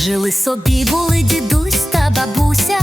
Жили собі були дідусь та бабуся,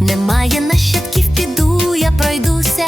немає нащадків, піду, я пройдуся.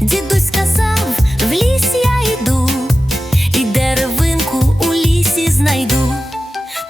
Дідусь сказав, в ліс я йду, і деревинку у лісі знайду.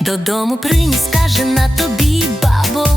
Додому приніс, каже на тобі, бабо,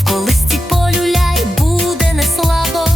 в колисці полюляй, буде не слабо.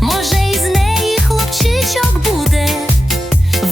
Може, із неї хлопчичок буде.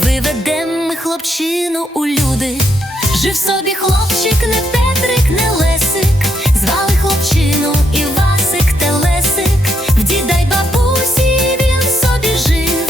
Виведем ми хлопчину у люди. Жив собі хлопчик, не Петрик, не Лесик. Звали хлопчину і Васик Телесик. В діда бабусі він собі жив.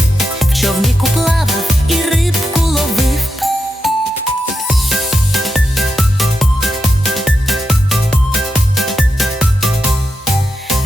В човнику плавав і рибку ловив.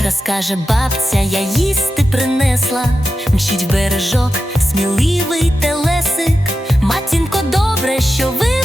Розкаже бабця, я їсти принесла, мчить в бережок, сміливий телесик. Матінко, добре, що ви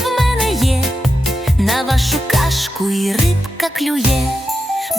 і рибка клює.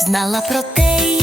Знала про те,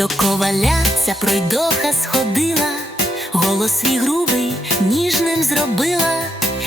До коваля ця пройдоха сходила, голос свій грубий ніжним зробила,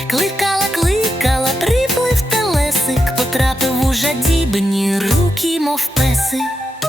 кликала, кликала, приплив телесик, потрапив у жадібні руки, мов песи.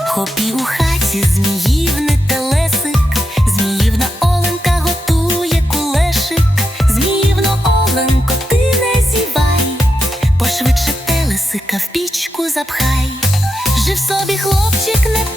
Хопі у хаті зміївни телесик, зміївна Оленка готує кулешик, зміївно Оленко, ти не зівай, пошвидше телесика в пічку запхай. Жив собі хлопчик, не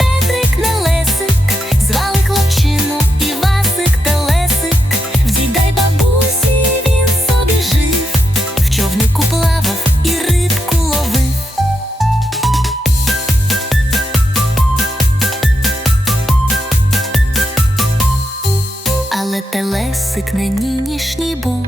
нінішній був,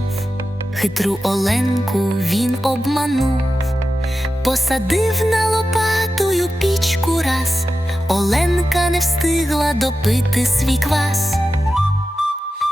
хитру Оленку він обманув. Посадив на лопатою пічку раз, Оленка не встигла допити свій квас.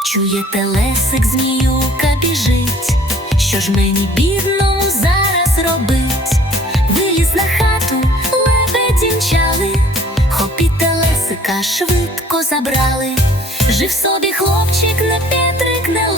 Чує телесик, зміюка біжить, що ж мені бідному зараз робить? Виліз на хату, лебеді мчали, хопі телесика швидко забрали. Жив собі хлопчик, не Петрик, не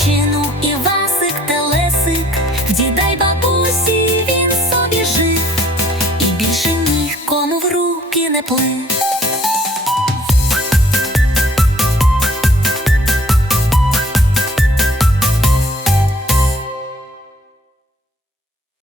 хлопчину і Васик та Лесик, діда й бабусі він собі жив, і більше нікому в руки не плив.